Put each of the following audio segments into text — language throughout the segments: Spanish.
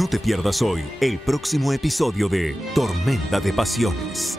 No te pierdas hoy el próximo episodio de Tormenta de Pasiones.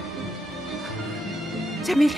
Yamil,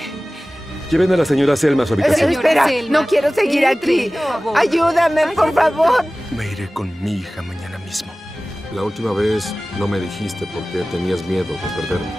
Lleven a la señora Selma a su habitación. Señora espera, Selma, no quiero seguir aquí. Ayúdame, por favor. Me iré con mi hija mañana mismo. La última vez no me dijiste por qué tenías miedo de perderme.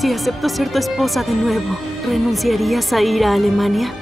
Si acepto ser tu esposa de nuevo, ¿renunciarías a ir a Alemania?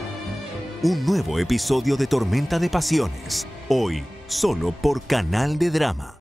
Un nuevo episodio de Tormenta de Pasiones. Hoy, solo por Canal de Drama.